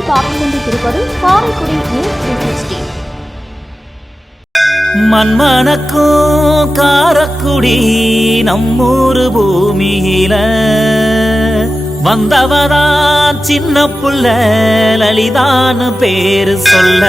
நீங்கள் பார்த்துக் கொண்டிருப்பது காரைக்குடி நியூஸ் த்ரீ மண்மணக்கும் காரக்குடி நம்மூரு பூமியில. வந்தவதான் சின்ன புள்ள லலிதான்னு பேரு சொல்ல.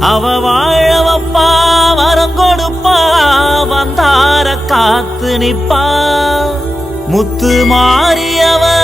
அவ வாழவப்பா வரம் கொடுப்பா வந்தார காத்து நிப்பா. முத்து மாறியவன்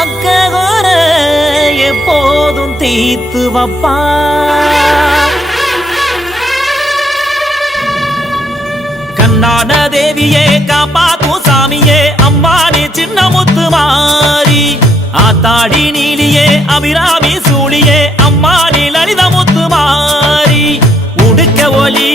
மக்க கோர எப்போதும் தீத்து வப்பா. கண்ணான தேவியே காப்பாத்தும் சாமியே அம்மானி சின்ன முத்து மாறி. ஆத்தாடி நீலியே அபிராமி சூழியே அம்மானி லலித முத்து மாறி. உடுக்க ஒலி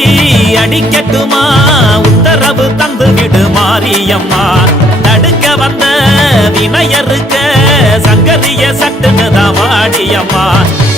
அடிக்கட்டுமா உத்தரவு தந்து விடு மாரியம்மா. தடுக்க வந்த வினையருக்க சங்கரிய சட்டுன்னு தான் வாடியம்மா.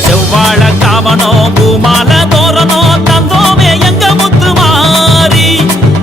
செவ்வாழ காவனோ பூமால தோரணோ தந்தோமே எங்க முத்து மாறி.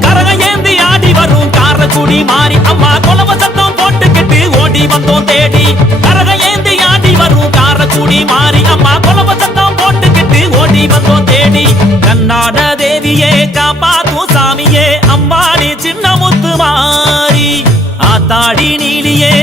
கரக ஏந்தி ஆடி வரும் காரக்குடி மாறி. அம்மா கொலவ சத்தம் போட்டுக்கிட்டு ஓடி வந்தோம் தேடி. கரக ஏந்தி ஆடி வரும் காரக்குடி மாறி. அம்மா கொலவ சத்தம் போட்டுக்கிட்டு ஓடி வந்தோம் தேடி. கண்ணாட தேவியே காப்பாத்தும் சாமியே. அம்மா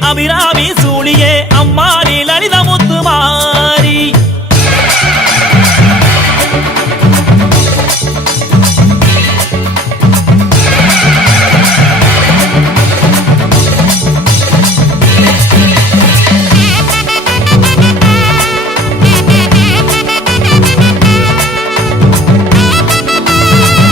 அபிராமி சூழியே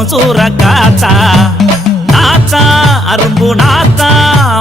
பறக்கும் சூற காத்தா நாத்தா அரும்பு நாத்தா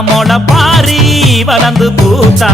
மொட பாரி வளர்ந்து பூச்சா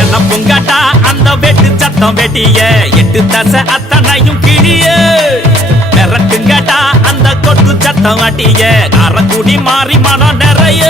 என்ன புங்கட்டா அந்த வெட்டு சத்தம் வெட்டிய எட்டு தசை அத்தனையும் கிழிய. மிரட்டுங்காட்டா அந்த கொட்டு சத்தம் வாட்டிய காரக்குடி மாறி மனம் நிறைய.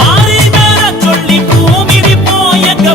மாறி நேர சொல்லி பூமி போ எங்க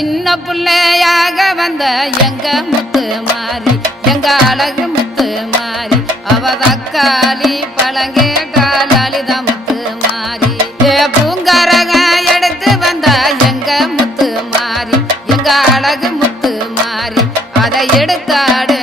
சின்ன பிள்ளையாக வந்த எங்க முத்து மாறி எங்க அழகு முத்து மாறி அவ தக்காளி பழங்கேட்டால் அலித முத்து மாறி. ஏ பூங்கரக எடுத்து வந்த எங்க முத்து மாறி எங்க அழகு முத்து மாறி அதை எடுத்தாடு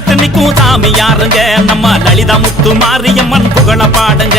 காத்து நிற்கும் சாமி யாருங்க? நம்ம லலிதா முத்து மாரியம்மன் புகழ பாடுங்க.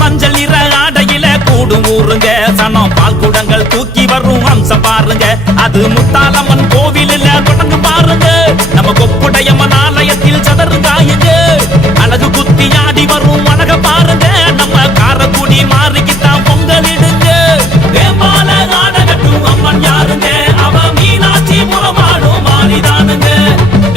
மஞ்சள் நிற ஆடையில கூடு ஊருங்க. சனம் பால் குடங்கள் தூக்கி வரும் அம்சம் பாருங்க. அது முத்தாலம்மன் போ